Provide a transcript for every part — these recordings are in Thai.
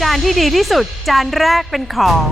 จานที่ดีที่สุดจานแรกเป็นของ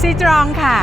ซีตรองค่ะ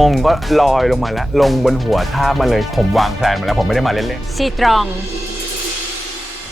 มงก็ลอยลงมาแล้ว ลงบนหัวทาบมาเลย ผมวางแผนมาแล้ว ผมไม่ได้มาเล่นซีตรอง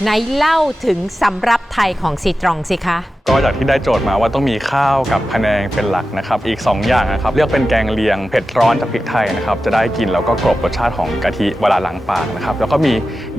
ไหนเล่าถึงสำรับไทยของซีตรองสิคะ ก็จากที่ได้โจทย์มาว่าต้องมีข้าวกับพะแนงเป็นหลักนะครับ อีก 2 อย่างนะครับ เลือกเป็นแกงเลียงเผ็ดร้อนจากพริกไทยนะครับ จะได้กินแล้วก็กรบรสชาติของกะทิเวลาล้างปากนะครับ แล้วก็มี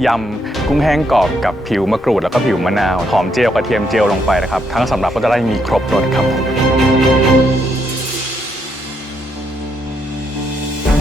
ยำกุ้งแห้งกรอบกับผิวมะกรูด แล้วก็ผิวมะนาว หอมเจียวกระเทียมเจียวลงไปนะครับ ทั้งสำหรับก็จะได้มีครบรสครับ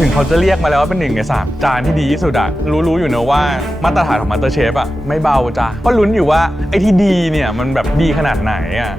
ถึงเขาจะเรียกมาแล้วว่าเป็นหนึ่งในสามจานที่ดีที่สุดอะรู้ๆอยู่นะว่ามาตรฐานของมาสเตอร์เชฟอะไม่เบาจ้ะก็ลุ้นอยู่ว่าไอ้ที่ดีเนี่ยมันแบบดีขนาดไหนอะ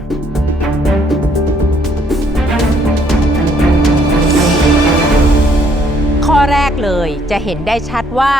ข้อแรกเลยจะเห็นได้ชัดว่า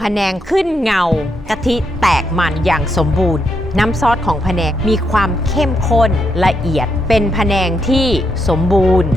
พะแนงขึ้นเงากะทิแตกมันอย่างสมบูรณ์ น้ำซอสของพะแนงมีความเข้มข้นละเอียดเป็นพะแนงที่สมบูรณ์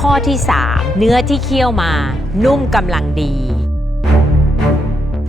ข้อที่ 3 เนื้อที่เคี่ยวมา นุ่มกำลังดี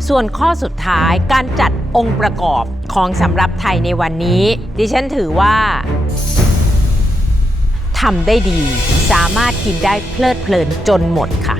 ส่วนข้อสุดท้ายการจัดองค์ประกอบของสำรับไทยในวันนี้ ดิฉันถือว่าทำได้ดี สามารถกินได้เพลิดเพลินจนหมดค่ะ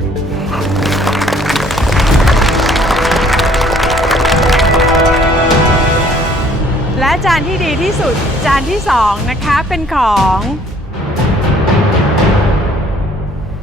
และจานที่ดีที่สุดจานที่สองนะคะเป็นของ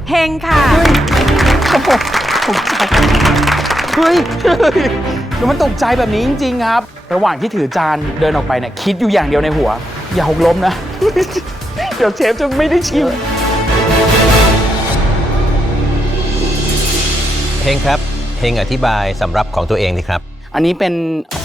เฮงค่ะเฮ้ยเดี๋ยวมันตกใจแบบนี้จริงๆครับ ระหว่างที่ถือจานเดินออกไปเนี่ยคิดอยู่อย่างเดียวในหัว อย่าหกล้มนะ เดี๋ยวเชฟจะไม่ได้ชิม เฮงครับ เฮงอธิบายสำรับของตัวเองดีครับ อันนี้เป็น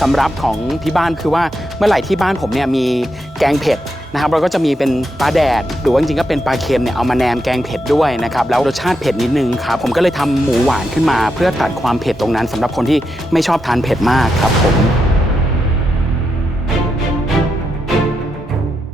สำรับของที่บ้านคือว่าเมื่อไหร่ที่บ้านผมเนี่ยมีแกงเผ็ด นะครับเราก็จะมีเป็นปลาแดดหรือว่าจริงๆก็เป็นปลาเค็มเนี่ยเอามาแนมแกงเผ็ดด้วยนะครับแล้วรสชาติเผ็ดนิดนึงครับผมก็เลยทำหมูหวานขึ้นมา เพื่อตัดความเผ็ดตรงนั้นสำหรับคนที่ไม่ชอบทานเผ็ดมากครับผม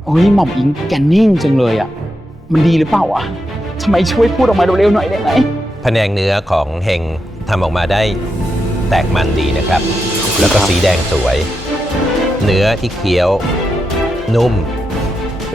โอ้ยหม่อมอิงแกนนิ่งจังเลยอะมันดีหรือเปล่าอะทำไมช่วยพูดออกมาเร็วๆหน่อยได้ไหมแผนงเนื้อของเฮงทำออกมาได้แตกมันดีนะครับ แล้วก็สีแดงสวย เนื้อที่เคี้ยวนุ่ม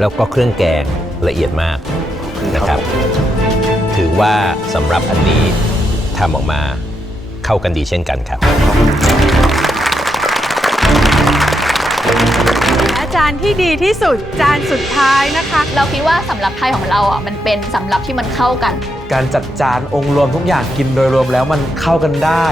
แล้วก็เครื่องแกงละเอียดมากนะครับ ถือว่าสำหรับอันนี้ทำออกมาเข้ากันดีเช่นกันครับและจานที่ดีที่สุดจานสุดท้ายนะคะ เราคิดว่าสำหรับไทยของเราอะมันเป็นสำหรับที่มันเข้ากัน การจัดจานองค์รวมทุกอย่างกินโดยรวมแล้วมันเข้ากันได้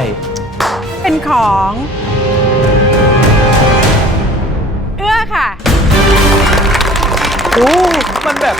เป็นของ เอื้อค่ะโอ้ มันแบบ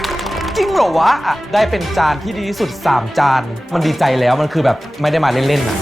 จริงเหรอวะอะได้เป็นจานที่ดีที่สุด 3 จาน มันดีใจแล้วมันคือแบบไม่ได้มาเล่นๆนะ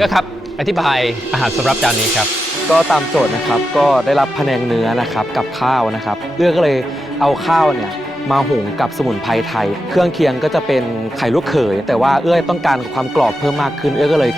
ก็ครับ อธิบายอาหารสำหรับจานนี้ครับ ก็ตามโจทย์นะครับก็ได้รับพะแนงเนื้อนะครับกับข้าวนะครับเลือกก็เลยเอาข้าวเนี่ยมาหุงกับสมุนไพรไทย เครื่องเคียงก็จะเป็นไข่ลูกเขย แต่ว่าเอื้อยต้องการความกรอบเพิ่มมากขึ้นเอื้อยก็เลย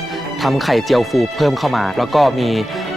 ทำไข่เจียวฟูเพิ่มเข้ามา แล้วก็มี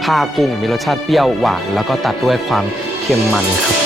ผ้ากุ้งมีรสชาติเปรี้ยวหวาน แล้วก็ตัดด้วยความเค็มมันครับ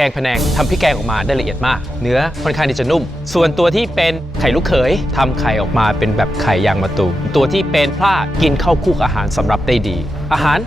กงพะแนงทำพริกแกงออกมาได้ละเอียดมาก เนื้อค่อนข้างที่จะนุ่ม ส่วนตัวที่เป็นไข่ลูกเขยทำไข่ออกมาเป็นแบบไข่ยางมะตูมตัวที่เป็นพลากินเข้าคู่กับอาหารสำรับได้ดี อาหาร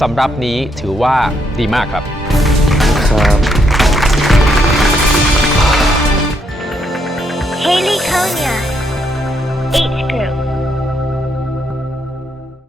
สำรับนี้ถือว่าดีมากครับครับ Haley Konya, HQ.